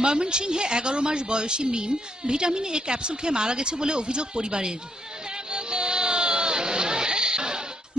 ময়মনসিংহে এগারো মাস বয়সী মিম ভিটামিন এ ক্যাপসুল খেয়ে মারা গেছে বলে অভিযোগ পরিবারের।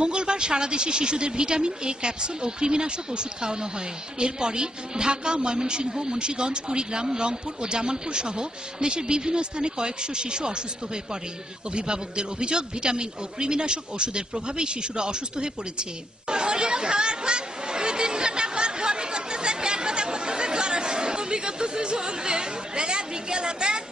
মঙ্গলবার সারা দেশে শিশুদের ভিটামিন এ ক্যাপসুল ও কৃমিনাশক ওষুধ খাওয়ানো হয়। এরপরই ঢাকা, ময়মনসিংহ, মুন্সীগঞ্জ, কুড়িগ্রাম, রংপুর ও জামালপুর সহ দেশের বিভিন্ন স্থানে কয়েকশো শিশু অসুস্থ হয়ে পড়ে। অভিভাবকদের অভিযোগ, ভিটামিন ও কৃমিনাশক ওষুধের প্রভাবেই শিশুরা অসুস্থ হয়ে পড়েছে।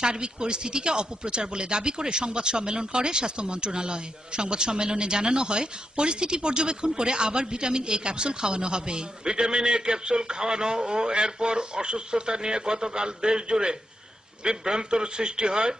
সার্বিক পরিস্থিতিকে অপপ্রচার বলে দাবি করে সংবাদ সম্মেলন করে স্বাস্থ্য মন্ত্রণালয়। সংবাদ সম্মেলনে জানানো হয়, পরিস্থিতি পর্যবেক্ষণ করে আবার ভিটামিন এ ক্যাপসুল খাওয়ানো হবে। ভিটামিন এ ক্যাপসুল খাওয়ানো ও এরপর অসুস্থতা নিয়ে গতকাল দেশ জুড়ে বিভ্রান্তর সৃষ্টি হয়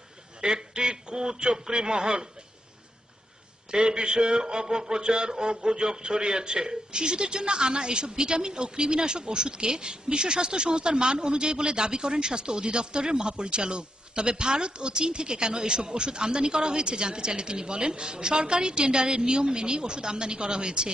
একটি কুচক্রী মহল। এই বিষয়ে অপপ্রচার ও গুজব ছড়িয়েছে। শিশুদের জন্য আনা ভিটামিন ও কৃমিনাশক ওষুধকে বিশ্ব স্বাস্থ্য সংস্থার মান অনুযায়ী বলে দাবি করেন স্বাস্থ্য অধিদপ্তরের মহাপরিচালক। তবে ভারত ও চীন থেকে কেন এসব ওষুধ আমদানি করা হয়েছে জানতে চাইলে তিনি বলেন, সরকারি টেন্ডারের নিয়ম মেনে ওষুধ আমদানি করা হয়েছে।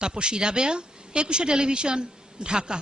তাপসী রাবেয়া, একুশে টেলিভিশন, ঢাকা।